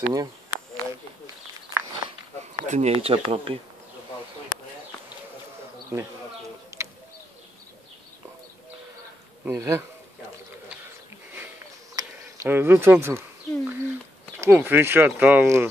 Ty nie? Ty nie idź apropi. Nie. Nie wie? Ale no co to? Kupię światowy.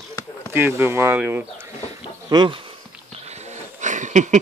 Kiedy Mario. No?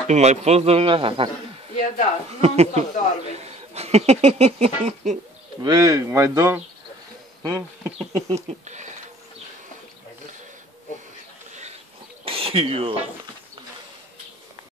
Mai pus lumea. E da, nu stop doarme. Vei, mai dăm? Și Tio.